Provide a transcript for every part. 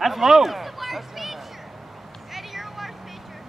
That's low. The worst feature. Eddie, you're a worst feature.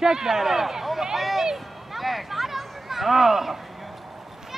Check that out. Eddie, that was not over my Oh.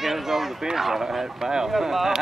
It was over the fence, I had to foul. Go, go. Foul.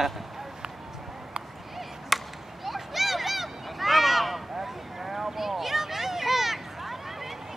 Get over here.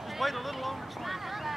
Just wait a little longer to swing.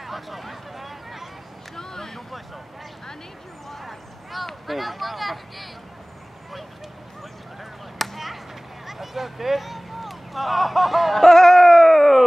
Play soft. I know you don't play soft. I need your water. Oh, I got one guy who Oh!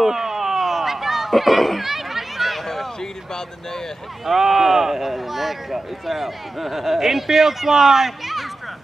I know, man. I Cheated by the net. Oh. the net got, it's out. Infield fly. Two strike.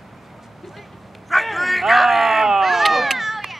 Strike three, got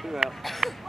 him! Oh. oh